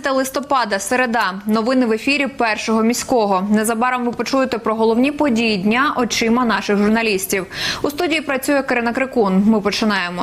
12 листопада, середа. Новини в ефірі першого міського. Незабаром ви почуєте про головні події дня очима наших журналістів. У студії працює Карина Крикун. Ми починаємо.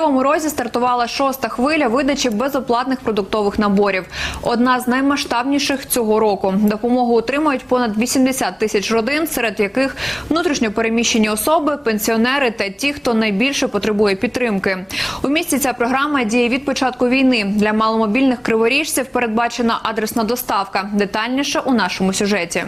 Кривому Розі стартувала шоста хвиля видачі безоплатних продуктових наборів. Одна з наймасштабніших цього року. Допомогу отримують понад 80 тисяч родин, серед яких внутрішньо переміщені особи, пенсіонери та ті, хто найбільше потребує підтримки. У місті ця програма діє від початку війни. Для маломобільних криворіжців передбачена адресна доставка. Детальніше у нашому сюжеті.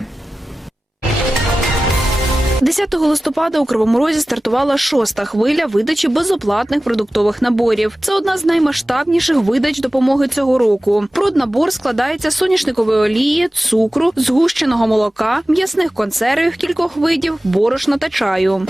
10 листопада у Кривому Розі стартувала шоста хвиля видачі безоплатних продуктових наборів. Це одна з наймасштабніших видач допомоги цього року. Проднабор складається з соняшникової олії, цукру, згущеного молока, м'ясних консервів кількох видів, борошна та чаю.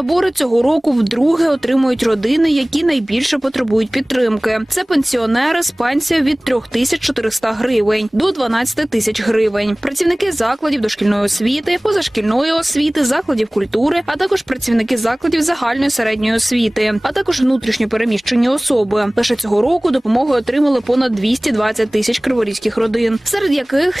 Продуктові цього року вдруге отримують родини, які найбільше потребують підтримки. Це пенсіонери з пенсією від 3400 гривень до 12 тисяч гривень. Працівники закладів дошкільної освіти, позашкільної освіти, закладів культури, а також працівники закладів загальної середньої освіти, а також внутрішньо переміщені особи. Лише цього року допомогу отримали понад 220 тисяч криворізьких родин, серед яких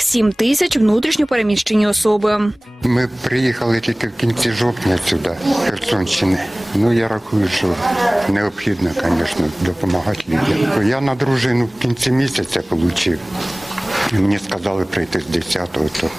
7 тисяч внутрішньо переміщені особи. Ми приїхали тільки в кінці жовтня сюди, Херсонщини. Ну я рахую, що необхідно, звісно, допомагати людям. Я на дружину в кінці місяця отримав. Мені сказали прийти з 10-го, то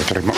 отримав,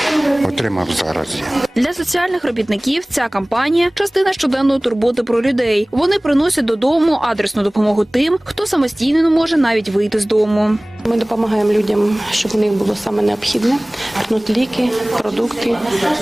отримав зараз. Для соціальних робітників ця кампанія частина щоденної турботи про людей. Вони приносять додому адресну допомогу тим, хто самостійно не може навіть вийти з дому. Ми допомагаємо людям, щоб у них було саме необхідне: вернути ліки, продукти,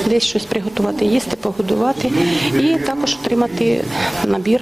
десь щось приготувати, їсти, погодувати, і також отримати набір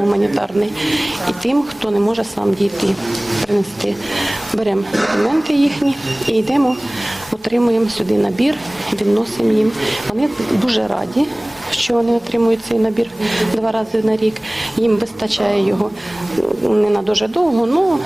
гуманітарний. І тим, хто не може сам дійти, принести. Беремо документи їхні і йдемо, отримуємо сюди набір, відносимо їм. Вони дуже раді. Що вони отримують цей набір два рази на рік. Їм вистачає його не на дуже довго, але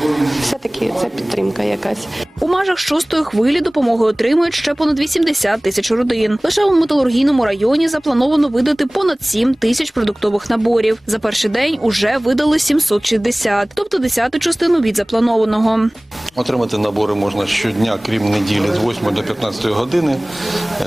все-таки це підтримка якась. У межах шостої хвилі допомоги отримують ще понад 80 тисяч родин. Лише у металургійному районі заплановано видати понад 7 тисяч продуктових наборів. За перший день уже видали 760, тобто десяту частину від запланованого. Отримати набори можна щодня, крім неділі, з 8 до 15 години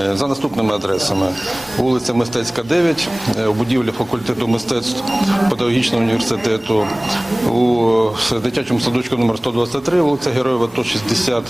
е, за наступними адресами. Вулиця Мистецька, 9, е, у будівлі факультету мистецтв педагогічного університету, у дитячому садочку номер 123, вулиця Героїв АТО 60,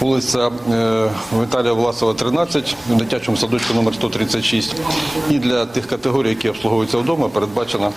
вулиця е, Віталія Власова, 13, у дитячому садочку номер 136. І для тих категорій, які обслуговуються вдома, передбачена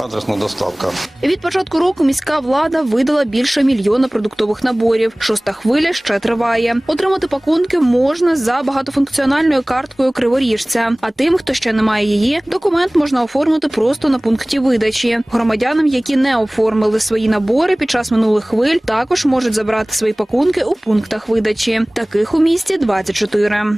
адресна доставка. Від початку року міська влада видала більше мільйона продуктових наборів. Шоста хвиля ще триває. Отримати пакунки можна за багатофункціональною карткою криворіжця. А тим, хто ще не має її, документ можна оформити просто на пункті видачі. Громадянам, які не оформили свої набори під час минулих хвиль, також можуть забрати свої пакунки у пунктах видачі. Таких у місті 24.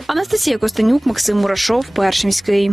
Анастасія Костенюк, Максим Мурашов, Першимський.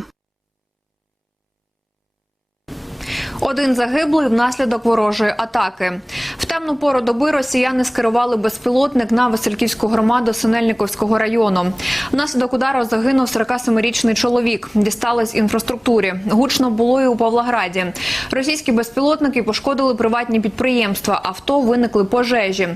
Один загиблий внаслідок ворожої атаки. В темну пору доби росіяни скерували безпілотник на Васильківську громаду Синельниковського району. Внаслідок удару загинув 47-річний чоловік. Дістались інфраструктурі. Гучно було і у Павлограді. Російські безпілотники пошкодили приватні підприємства. Авто виникли пожежі.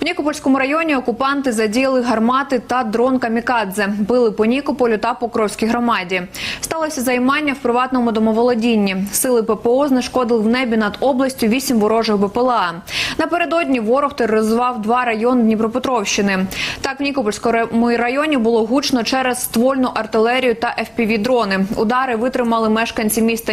В Нікопольському районі окупанти задіяли гармати та дрон камікадзе. Били по Нікополю та Покровській громаді. Сталося займання в приватному домоволодінні. Сили ППО знешкодили в небі над областю вісім ворожих БПЛА. Напередодні ворог тероризував два райони Дніпропетровщини. Так, в Нікопольському районі було гучно через ствольну артилерію та FPV-дрони. Удари витримали мешканці міста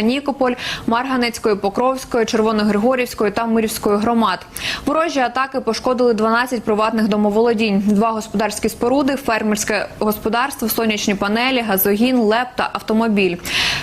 Нікополь, Марганецької, Покровської, Червоногригорівської та Мирівської громад. Ворожі атаки пошкодили 12 приватних домоволодінь, два господарські споруди, фермерське господарство, сонячні панелі, газогін, леп та автомобіль.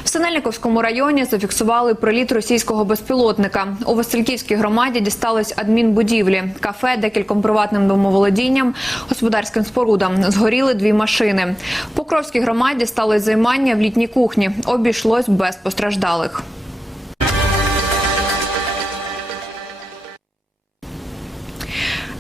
В Синельниковському районі зафіксували приліт російського безпілотника. У Васильківській громаді дістались адмінбудівлі, кафе, декільком приватним домоволодінням, господарським спорудам. Згоріли дві машини. В Покровській громаді стали займання в літній кухні. Обійшлось без постраждалих.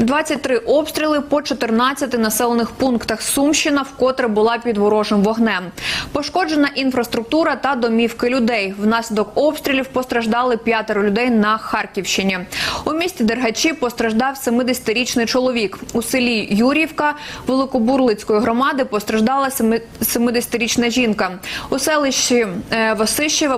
23 обстріли по 14 населених пунктах. Сумщина вкотре була під ворожим вогнем. Пошкоджена інфраструктура та домівки людей. Внаслідок обстрілів постраждали п'ятеро людей на Харківщині. У місті Дергачі постраждав 70-річний чоловік. У селі Юрівка Великобурлицької громади постраждала семи- 70-річна жінка. У селищі е, Васищеве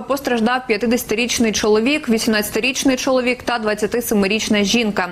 постраждав 50-річний чоловік, 18-річний чоловік та 27-річна жінка.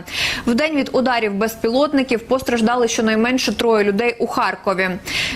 В день від ударів безпілотників постраждали щонайменше троє людей у Харкові.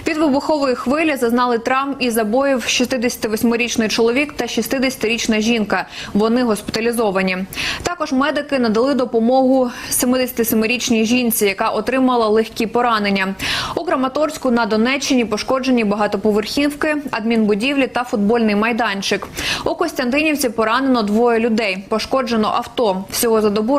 Від вибухової хвилі зазнали травм і забоїв 68-річний чоловік та 60-річна жінка. Вони госпіталізовані. Також медики надали допомогу 77-річній жінці, яка отримала легкі поранення. У Краматорську на Донеччині пошкоджені багатоповерхівки, адмінбудівлі та футбольний майданчик. У Костянтинівці поранено двоє людей. Пошкоджено авто. Всього за добу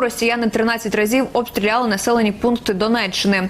росіяни 13 разів обстріляли населені пункти Донеччини.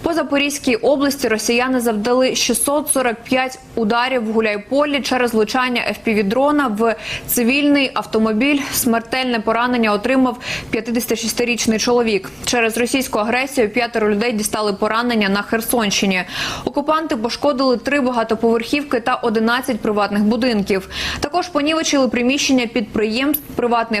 По Запорізькій області росіяни завдали 645 ударів в Гуляйполі через влучання FPV-дрона в цивільний автомобіль. Смертельне поранення отримав 56-річний чоловік. Через російську агресію п'ятеро людей дістали поранення на Херсонщині. Окупанти пошкодили три багатоповерхівки та 11 приватних будинків. Також понівечили приміщення підприємств, приватний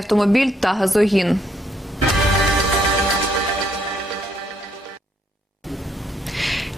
автомобіль та газогін.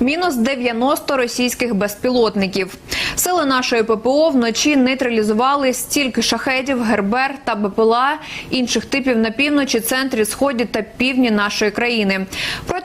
Мінус 90 російських безпілотників. Сили нашої ППО вночі нейтралізували стільки шахедів, гербер та БПЛА інших типів на півночі, центрі, сході та півдні нашої країни.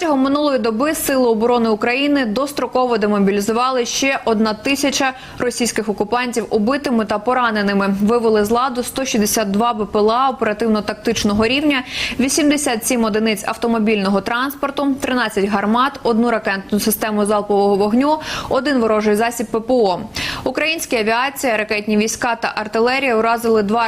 Протягом минулої доби Сили оборони України достроково демобілізували ще одна тисяча російських окупантів убитими та пораненими. Вивели з ладу 162 БПЛА оперативно-тактичного рівня, 87 одиниць автомобільного транспорту, 13 гармат, одну ракетну систему залпового вогню, один ворожий засіб ППО. Українські авіація, ракетні війська та артилерія уразили два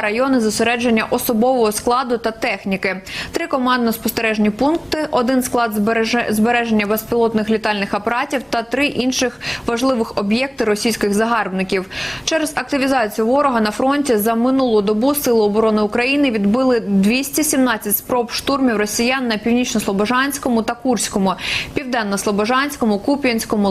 райони зосередження особового складу та техніки, три командно-спостережні пункти, один склад збереже- збереження безпілотних літальних апаратів та три інших важливих об'єкти російських загарбників. Через активізацію ворога на фронті за минулу добу Сили оборони України відбили 217 спроб штурмів росіян на північно-слобожанському та Курському, південно-слобожанському, Куп'янському,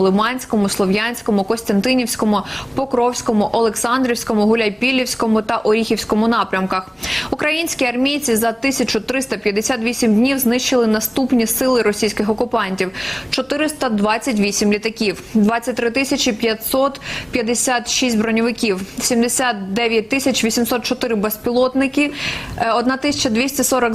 Лиманському, Слов'янському, Костянтинівському, Покровському, Олександрівському, Гуляйпілівському та Оріхівському напрямках. Українські армійці за 1358 днів знищили наступні сили російських окупантів: 428 літаків, 23 тисячі 556 броньовиків, 79 тисяч 804 безпілотники, е, 1240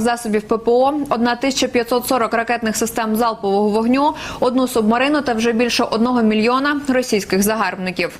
засобів ППО, 1540 ракетних систем залпового вогню, одну субмарину та вже більше 1 мільйона російських загарбників.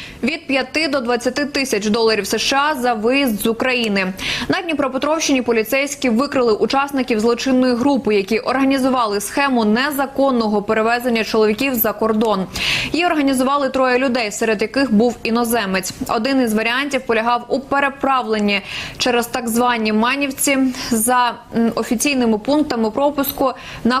Від 5 до 20 тисяч доларів США за виїзд з України. На Дніпропетровщині поліцейські викрили учасників злочинної групи, які організували схему незаконного перевезення чоловіків за кордон. Її організували троє людей, серед яких був іноземець. Один із варіантів полягав у переправленні через так звані манівці за офіційними пунктами пропуску на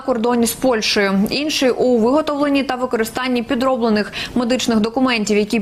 кордоні з Польщею. Інший у виготовленні та використанні підроблених медичних документів, які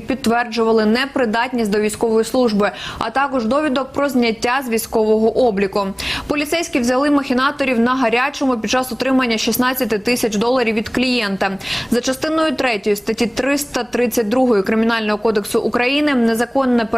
підтверджували непридатність до військової служби, а також довідок про зняття з військового обліку. Поліцейські взяли махінаторів на гарячому під час отримання 16 тисяч доларів від клієнта. За частиною 3 статті 332 Кримінального кодексу України незаконне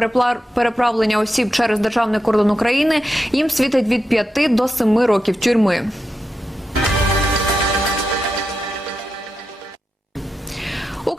переправлення осіб через державний кордон України їм світить від 5 до 7 років тюрми.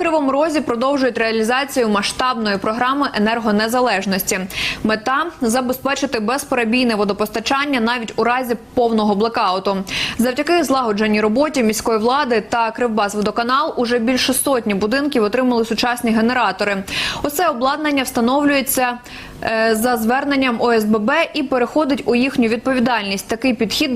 Кривому Розі продовжують реалізацію масштабної програми енергонезалежності. Мета забезпечити безперебійне водопостачання навіть у разі повного блекауту. Завдяки злагодженій роботі міської влади та Кривбасводоканал уже більше сотні будинків отримали сучасні генератори. Усе обладнання встановлюється е, за зверненням ОСББ і переходить у їхню відповідальність. Такий підхід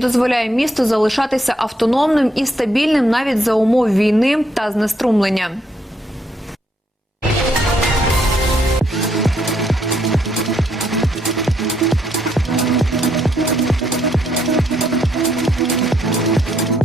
дозволяє місту залишатися автономним і стабільним навіть за умов війни та знеструмлення.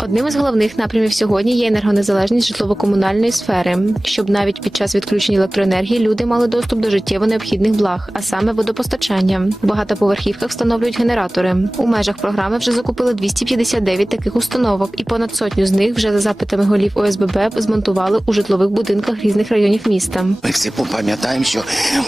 Одним із головних напрямів сьогодні є енергонезалежність житлово-комунальної сфери, щоб навіть під час відключень електроенергії люди мали доступ до життєво необхідних благ, а саме водопостачання. В багатоповерхівках встановлюють генератори. У межах програми вже закупили 259 таких установок, і понад сотню з них вже за запитами голів ОСББ змонтували у житлових будинках різних районів міста. Ми всі пам'ятаємо, що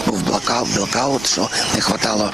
був блокаут, блокаут, що не вистачало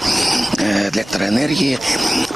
електроенергії.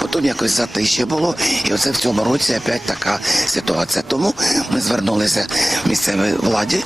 Потім якось затище було, і оце в цьому році опять така ситуація. Тому ми звернулися в місцевій владі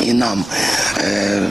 і нам е,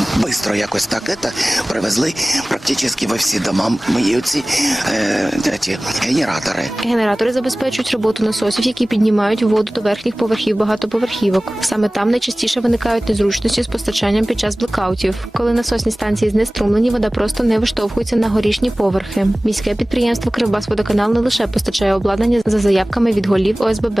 швидко якось так это, привезли практично во всі дома мої оці е, ті генератори. Генератори забезпечують роботу насосів, які піднімають воду до верхніх поверхів багатоповерхівок. Саме там найчастіше виникають незручності з постачанням під час блекаутів. Коли насосні станції знеструмлені, вода просто не виштовхується на горішні поверхи. Міське підприємство Кривбасводоканал не лише постачає обладнання за заявками від голів ОСББ,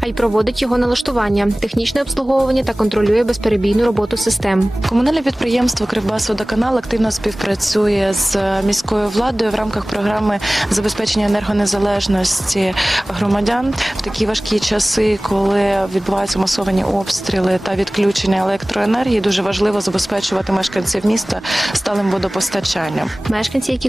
а й проводить його налаштування, технічне обслуговування та контролює безперебійну роботу систем. Комунальне підприємство Кривбасводоканал активно співпрацює з міською владою в рамках програми забезпечення енергонезалежності громадян в такі важкі часи, коли відбуваються масовані обстріли та відключення електроенергії. Дуже важливо забезпечувати мешканців міста сталим водопостачанням. Мешканці, які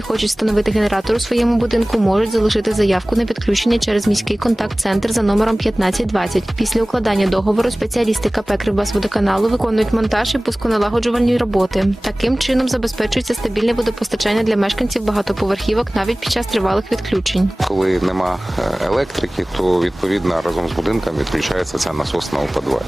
хочуть встановити генератор у своєму будинку, можуть залишити заявку на підключення через міський контакт-центр за номером 1520. Після укладання договору спеціалісти КП Кривбасводоканалу виконують монтаж і пусконалагоджувальні роботи. Таким чином забезпечується стабільне водопостачання для мешканців багатоповерхівок навіть під час тривалих відключень. Коли нема е, електрики, то відповідно разом з будинком відключається ця насосна у підвалі.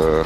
Е,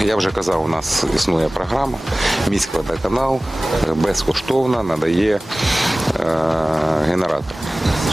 Я вже казав, у нас існує програма. Міськводоканал е, безкоштовно надає е, генератор.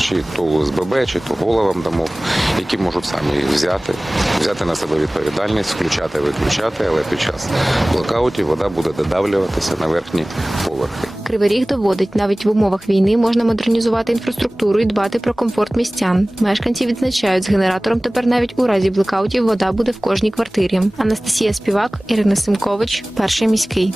Чи то УСББ, чи то головам домов, які можуть самі їх взяти, взяти на себе відповідальність, включати, виключати, але під час блокаутів вода буде додавлюватися на верхні поверхи. Кривий Ріг доводить, навіть в умовах війни можна модернізувати інфраструктуру і дбати про комфорт містян. Мешканці відзначають, з генератором тепер навіть у разі блекаутів вода буде в кожній квартирі. Анастасія Співак, Ірина Симкович, перший міський.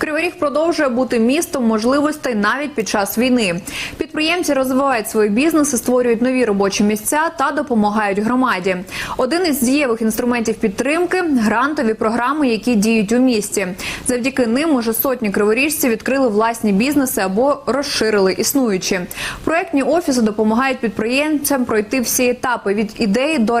Кривий Ріг продовжує бути містом можливостей навіть під час війни. Підприємці розвивають свої бізнеси, створюють нові робочі місця та допомагають громаді. Один із дієвих інструментів підтримки грантові програми, які діють у місті. Завдяки ним уже сотні криворіжців відкрили власні бізнеси або розширили існуючі. Проектні офіси допомагають підприємцям пройти всі етапи від ідеї до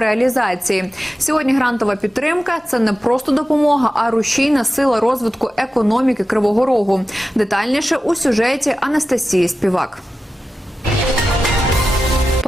реалізації. Сьогодні грантова підтримка це не просто допомога, а рушійна сила розвитку економіки Кривого Рогу. Детальніше у сюжеті Анастасії Співак.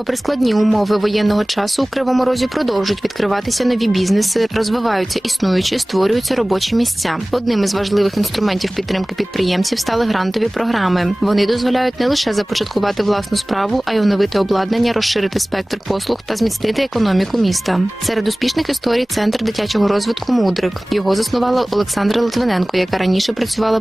Попри складні умови воєнного часу, у Кривому Розі продовжують відкриватися нові бізнеси, розвиваються існуючі, створюються робочі місця. Одним із важливих інструментів підтримки підприємців стали грантові програми. Вони дозволяють не лише започаткувати власну справу, а й оновити обладнання, розширити спектр послуг та зміцнити економіку міста. Серед успішних історій центр дитячого розвитку Мудрик. Його заснувала Олександра Литвиненко, яка раніше працювала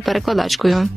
перекладачкою.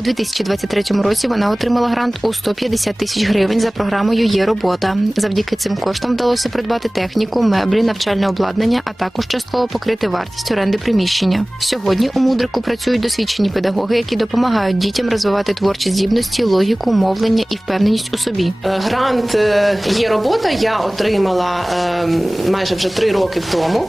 У 2023 році вона отримала грант у 150 тисяч гривень за програмою Є робота. Завдяки цим коштам вдалося придбати техніку, меблі, навчальне обладнання, а також частково покрити вартість оренди приміщення. Сьогодні у мудрику працюють досвідчені педагоги, які допомагають дітям розвивати творчі здібності, логіку, мовлення і впевненість у собі. Е, Грант е, є робота. Я отримала е, майже вже три роки тому.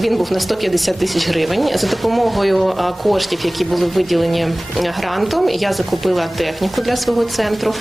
Він був на 150 тисяч гривень. За допомогою коштів, які були виділені грантом, я закупила техніку для свого центру.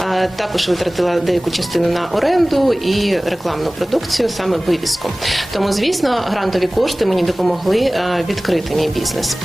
Е, Також витратила деяку частину на оренду і рекламну продукцію, саме вивіску. Тому, звісно, грантові кошти мені допомогли е, відкрити мій бізнес.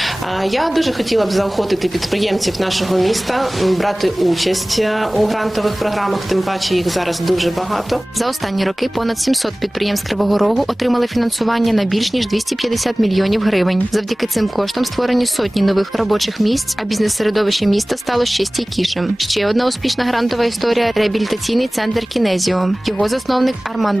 Е, Я дуже хотіла б заохотити підприємців нашого міста брати участь у грантових програмах, тим паче їх зараз дуже багато. За останні роки понад 700 підприємств Кривого Рогу отримали фінансування на більш ніж 250 мільйонів гривень. Завдяки цим коштам створені сотні нових робочих робочих місць, а бізнес-середовище міста стало ще стійкішим. Ще одна успішна грантова історія реабілітаційний центр Кінезіо. Його засновник Арман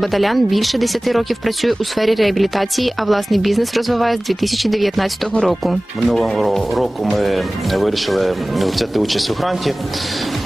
Бадалян більше 10 років працює у сфері реабілітації, а власний бізнес розвиває з 2019 року. Минулого року ми вирішили взяти участь у гранті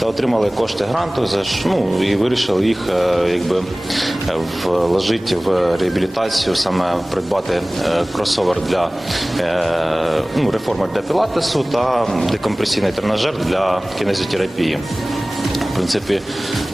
та отримали кошти гранту за ну, і вирішили їх е, якби е, вложити в реабілітацію, саме придбати е, кросовер для ну, реформи для пілатесу та декомпресійний тренажер для кінезіотерапії. В принципі,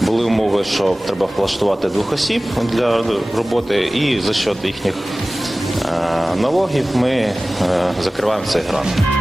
були умови, що треба влаштувати двох осіб для роботи, і за счет їхніх е, налогів ми е, закриваємо цей грант.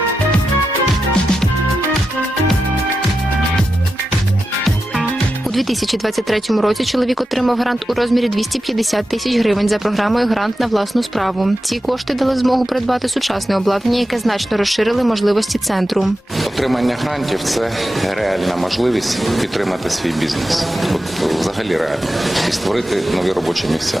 2023 році чоловік отримав грант у розмірі 250 тисяч гривень за програмою Грант на власну справу. Ці кошти дали змогу придбати сучасне обладнання, яке значно розширили можливості центру. Отримання грантів це реальна можливість підтримати свій бізнес. От взагалі реально і створити нові робочі місця.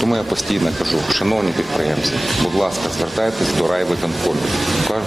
Тому я постійно кажу, шановні підприємці, будь ласка, звертайтесь до райвиконкомів.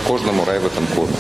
Кожному райвиконкомі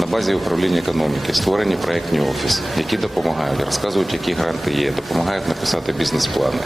на базі управління економіки створені проектні офіси, які допомагають, розказують, які гранти є, допомагають написати бізнес-плани.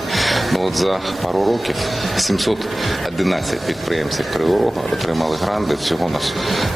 Ну от за пару років 711 підприємців Кривого Рога отримали гранти всього на,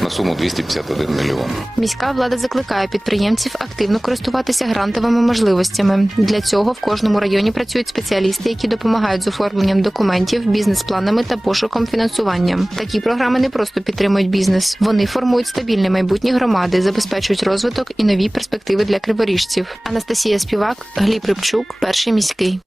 на суму 251 мільйон. Міська влада закликає підприємців активно користуватися грантовими можливостями. Для цього в кожному районі працюють спеціалісти, які допомагають з оформленням документів, бізнес-планами та пошуком фінансування. Такі програми не просто підтримують бізнес, вони формують стабільне майбутнє громади, забезпечують розвиток і нові перспективи для криворіжців. Анастасія Співак, Гліб Рибчук, перший міський.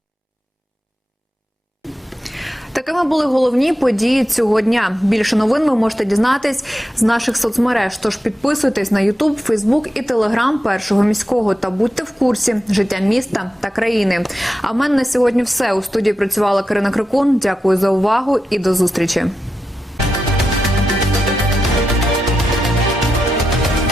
Такими були головні події цього дня. Більше новин ви можете дізнатись з наших соцмереж. Тож підписуйтесь на Ютуб, Фейсбук і Телеграм першого міського та будьте в курсі життя міста та країни. А в мене на сьогодні все у студії працювала Карина Крикун. Дякую за увагу і до зустрічі.